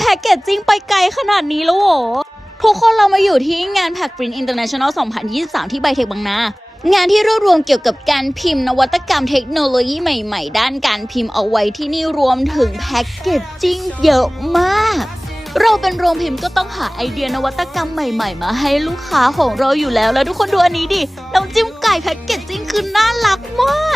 แพ็กเกจจิ้งไปไกลขนาดนี้แล้วเหทุกคนเรามาอยู่ที่งานแพ็กปรินอินเตอร์เนชั่นแนล 2023 ที่ไบเทคบางนางานที่รวบรวมเกี่ยวกับการพิมพ์นวัตกรรมเทคโนโลยีใหม่ๆ ด้านการพิมพ์เอาไว้ที่นี่รวมถึงแพ็กเกจจิ้งเยอะมาก เราเป็นโรงพิมพ์ก็ต้องหาไอเดียนวัตกรรมใหม่ ๆ มาให้ลูกค้าของเราอยู่แล้วแล้วทุกคนดูอันนี้ดิน้ำจิ้มไก่แพ็กเกจจิ้งคือน่ารักมาก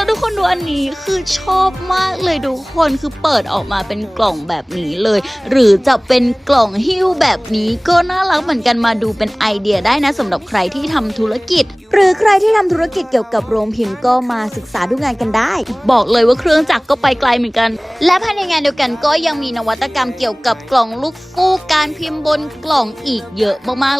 แล้วทุกคนดูอันนี้คือชอบมากเลยทุกคนคือเปิดออกมาเป็นกล่องแบบนี้เลย หรือจะเป็นกล่องหิ้วแบบนี้ก็น่ารักเหมือนกันมาดูเป็นไอเดียได้นะสำหรับใครที่ทำธุรกิจ หรือใครที่ทำธุรกิจเกี่ยวกับโรงพิมพ์ก็มาศึกษาดูงานกันได้ บอกเลยว่าเครื่องจักรก็ไปไกลเหมือนกัน และภายในงานเดียวกันก็ยังมีนวัตกรรมเกี่ยวกับกล่องลูกฟูกการพิมพ์บนกล่องอีกเยอะมาก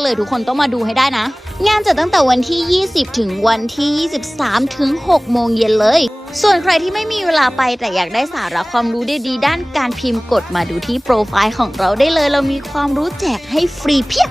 ๆเลยทุกคนต้องมาดูให้ได้นะ งานจะตั้งแต่วันที่ 20 ถึงวันที่ 23 ถึง 6 โมงเย็นเลย ส่วนใครที่ไม่มีเวลาไปแต่อยากได้สาระความรู้ดีๆด้านการพิมพ์กดมาดูที่โปรไฟล์ของเราได้เลย เรามีความรู้แจกให้ฟรีเพียบ